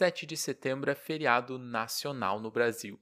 7 de setembro é feriado nacional no Brasil.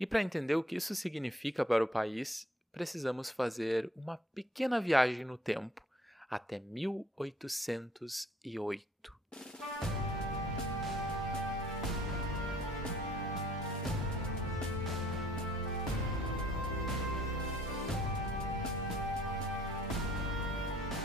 E para entender o que isso significa para o país, precisamos fazer uma pequena viagem no tempo até 1808.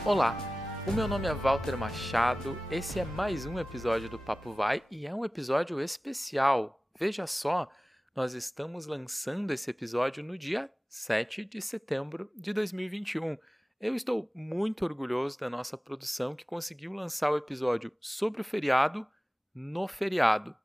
Olá, o meu nome é Walter Machado, esse é mais um episódio do Papo Vai e é um episódio especial. Veja só, nós estamos lançando esse episódio no dia 7 de setembro de 2021. Eu estou muito orgulhoso da nossa produção que conseguiu lançar o episódio sobre o feriado no feriado.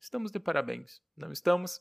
Estamos de parabéns, não estamos?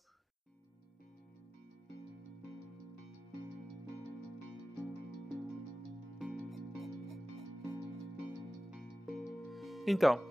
Então,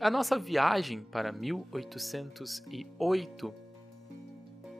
a nossa viagem para 1808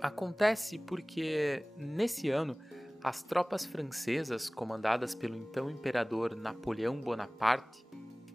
acontece porque, nesse ano, as tropas francesas, comandadas pelo então imperador Napoleão Bonaparte,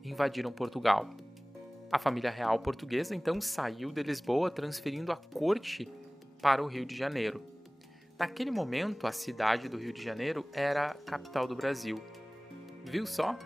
invadiram Portugal. A família real portuguesa então saiu de Lisboa, transferindo a corte para o Rio de Janeiro. Naquele momento, a cidade do Rio de Janeiro era a capital do Brasil. Viu só?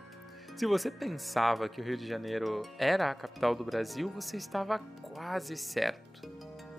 Se você pensava que o Rio de Janeiro era a capital do Brasil, você estava quase certo.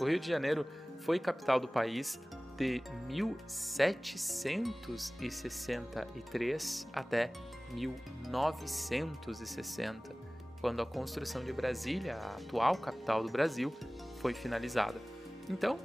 O Rio de Janeiro foi capital do país de 1763 até 1960, quando a construção de Brasília, a atual capital do Brasil, foi finalizada. Então,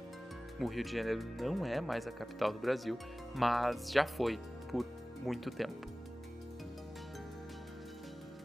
o Rio de Janeiro não é mais a capital do Brasil, mas já foi por muito tempo.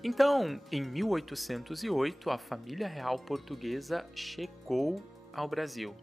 Então, em 1808, a família real portuguesa chegou ao Brasil.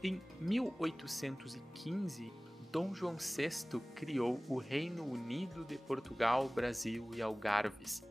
Em 1815, Dom João VI criou o Reino Unido de Portugal, Brasil e Algarves.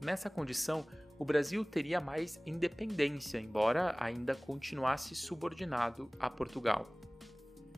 Nessa condição, o Brasil teria mais independência, embora ainda continuasse subordinado a Portugal.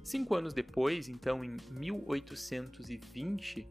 Cinco anos depois, então em 1820,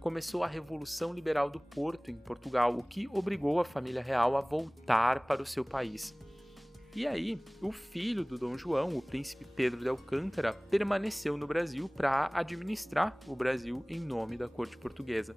começou a Revolução Liberal do Porto, em Portugal, o que obrigou a família real a voltar para o seu país. E aí, o filho do Dom João, o príncipe Pedro de Alcântara, permaneceu no Brasil para administrar o Brasil em nome da corte portuguesa.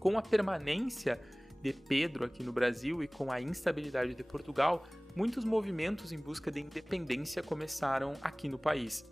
Com a permanência de Pedro aqui no Brasil e com a instabilidade de Portugal, muitos movimentos em busca de independência começaram aqui no país.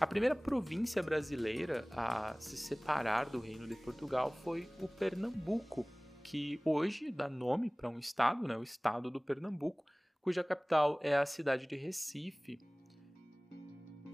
A primeira província brasileira a se separar do Reino de Portugal foi o Pernambuco, que hoje dá nome para um estado, né, o estado do Pernambuco, cuja capital é a cidade de Recife.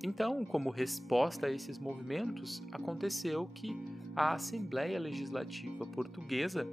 Então, como resposta a esses movimentos, aconteceu que a Assembleia Legislativa Portuguesa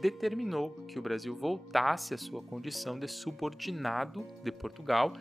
determinou que o Brasil voltasse à sua condição de subordinado de Portugal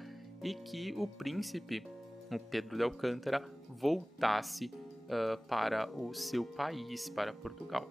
e que o príncipe o Pedro de Alcântara voltasse uh, para o seu país, para Portugal.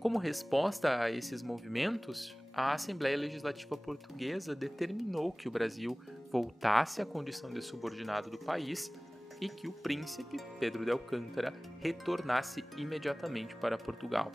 Como resposta a esses movimentos, a Assembleia Legislativa Portuguesa determinou que o Brasil voltasse à condição de subordinado do país e que o príncipe Pedro de Alcântara retornasse imediatamente para Portugal.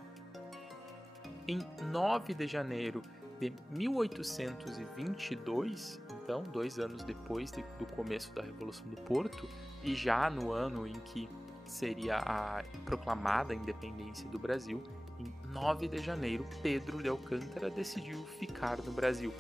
Em 9 de janeiro de 1822, então, dois anos depois de, do começo da Revolução do Porto, e já no ano em que seria a proclamada independência do Brasil, em 9 de janeiro, Pedro de Alcântara decidiu ficar no Brasil.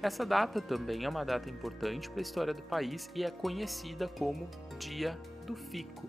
Essa data também é uma data importante para a história do país e é conhecida como Dia do Fico.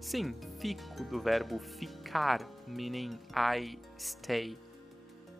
Sim, fico do verbo ficar, meaning I stay.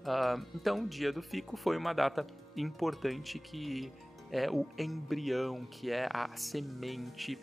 Uh, então, o Dia do Fico foi uma data importante que é o embrião, que é a semente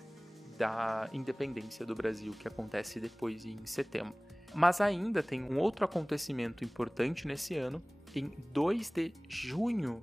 da independência do Brasil, que acontece depois em setembro. Mas ainda tem um outro acontecimento importante nesse ano. Em 2 de junho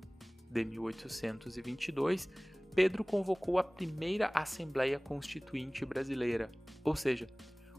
de 1822, Pedro convocou a primeira Assembleia Constituinte Brasileira, ou seja,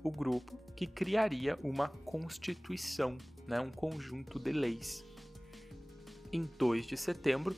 o grupo que criaria uma Constituição, né, um conjunto de leis. Em 2 de setembro,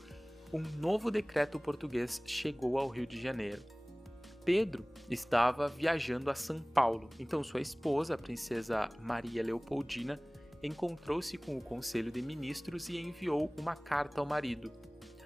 um novo decreto português chegou ao Rio de Janeiro. Pedro estava viajando a São Paulo, então sua esposa, a princesa Maria Leopoldina, encontrou-se com o Conselho de Ministros e enviou uma carta ao marido,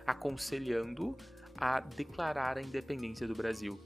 aconselhando a declarar a independência do Brasil.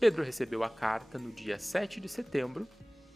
Pedro recebeu a carta no dia 7 de setembro.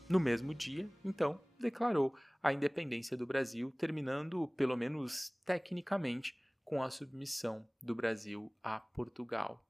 No mesmo dia, então, declarou a independência do Brasil, terminando, pelo menos tecnicamente, com a submissão do Brasil a Portugal.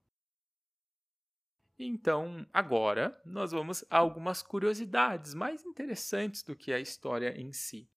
Então, agora, nós vamos a algumas curiosidades mais interessantes do que a história em si.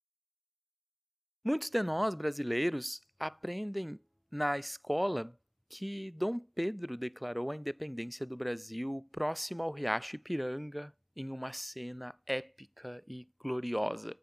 Muitos de nós brasileiros aprendem na escola que Dom Pedro declarou a independência do Brasil próximo ao Riacho Ipiranga em uma cena épica e gloriosa.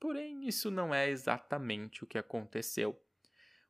Porém, isso não é exatamente o que aconteceu.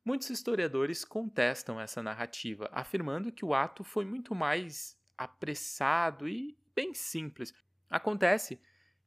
Muitos historiadores contestam essa narrativa, afirmando que o ato foi muito mais apressado e bem simples. Acontece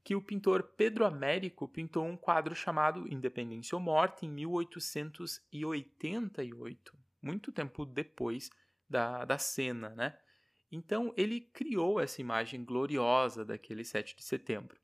que o pintor Pedro Américo pintou um quadro chamado Independência ou Morte em 1888 muito tempo depois da, da cena, né? Então ele criou essa imagem gloriosa daquele 7 de setembro.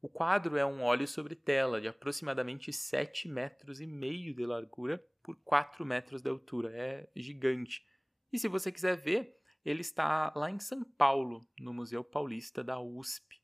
O quadro é um óleo sobre tela de aproximadamente 7 metros e meio de largura por 4 metros de altura. É gigante. E se você quiser ver, ele está lá em São Paulo, no Museu Paulista da USP.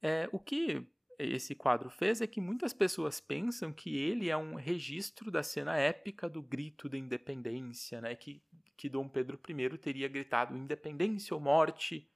É, o que esse quadro fez é que muitas pessoas pensam que ele é um registro da cena épica do grito da independência, né? que, que Dom Pedro I teria gritado independência ou morte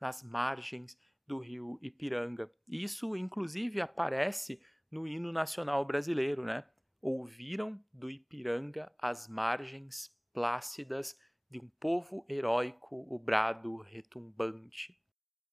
nas margens do rio Ipiranga. E isso, inclusive, aparece no hino nacional brasileiro, né? Ouviram do Ipiranga as margens plácidas de um povo heróico o brado retumbante.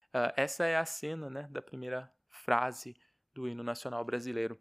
Uh, essa é a cena né, da primeira frase do hino nacional brasileiro.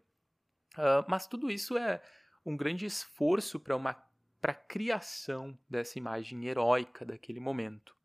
Uh, mas tudo isso é um grande esforço para uma para a criação dessa imagem heróica daquele momento.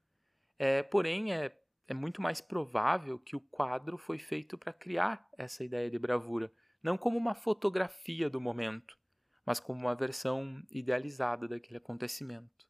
É, porém, é, é muito mais provável que o quadro foi feito para criar essa ideia de bravura, não como uma fotografia do momento, mas como uma versão idealizada daquele acontecimento.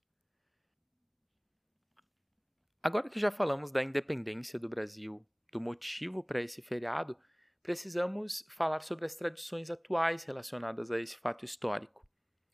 Agora que já falamos da independência do Brasil, do motivo para esse feriado, precisamos falar sobre as tradições atuais relacionadas a esse fato histórico.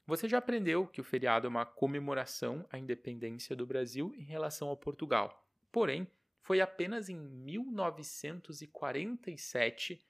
Você já aprendeu que o feriado é uma comemoração à independência do Brasil em relação a Portugal. Porém, foi apenas em 1947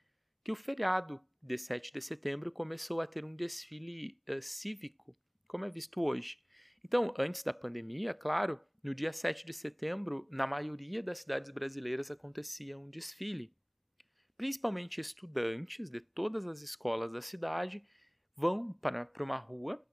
que o feriado de 7 de setembro começou a ter um desfile uh, cívico, como é visto hoje. Então, antes da pandemia, claro, no dia 7 de setembro, na maioria das cidades brasileiras acontecia um desfile. Principalmente estudantes de todas as escolas da cidade vão para, para uma rua,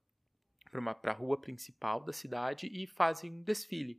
para, uma, para a rua principal da cidade e fazem um desfile.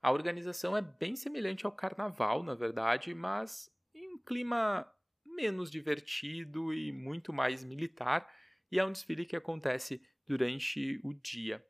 A organização é bem semelhante ao carnaval, na verdade, mas em um clima menos divertido e muito mais militar, e é um desfile que acontece durante o dia.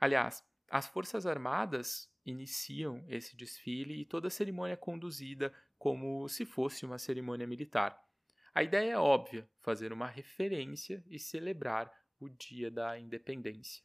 Aliás, as Forças Armadas iniciam esse desfile e toda a cerimônia é conduzida como se fosse uma cerimônia militar. A ideia é óbvia: fazer uma referência e celebrar o Dia da Independência.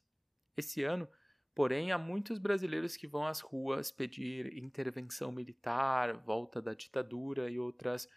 Esse ano, porém, há muitos brasileiros que vão às ruas pedir intervenção militar, volta da ditadura e outras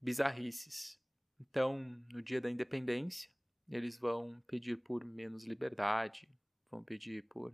bizarrices. Então, no Dia da Independência, eles vão pedir por menos liberdade, vão pedir por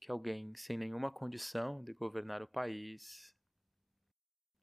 que alguém sem nenhuma condição de governar o país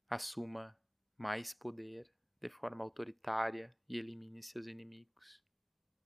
assuma mais poder de forma autoritária e elimine seus inimigos.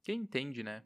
Quem entende, né?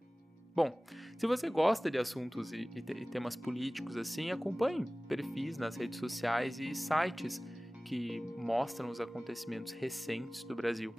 Bom, se você gosta de assuntos e, e temas políticos assim, acompanhe perfis nas redes sociais e sites que mostram os acontecimentos recentes do Brasil.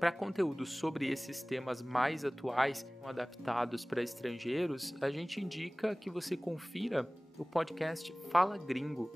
Para conteúdos sobre esses temas mais atuais, adaptados para estrangeiros, a gente indica que você confira o podcast Fala Gringo.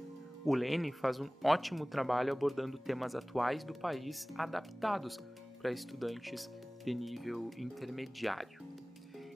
O Lene faz um ótimo trabalho abordando temas atuais do país adaptados para estudantes de nível intermediário.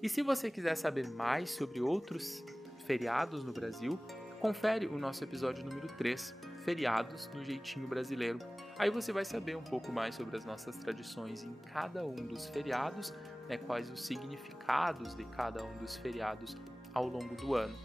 E se você quiser saber mais sobre outros feriados no Brasil, confere o nosso episódio número 3, Feriados no Jeitinho Brasileiro, Aí você vai saber um pouco mais sobre as nossas tradições em cada um dos feriados, né, quais os significados de cada um dos feriados ao longo do ano.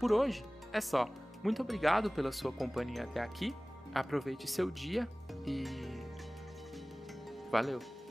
Por hoje é só. Muito obrigado pela sua companhia até aqui. Aproveite seu dia e Valeu!